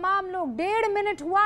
तमाम लोग डेढ़ मिनट हुआ